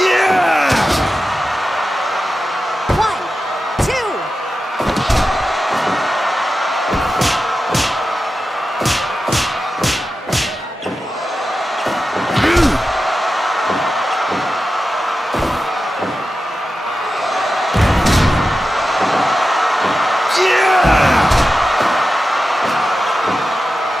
耶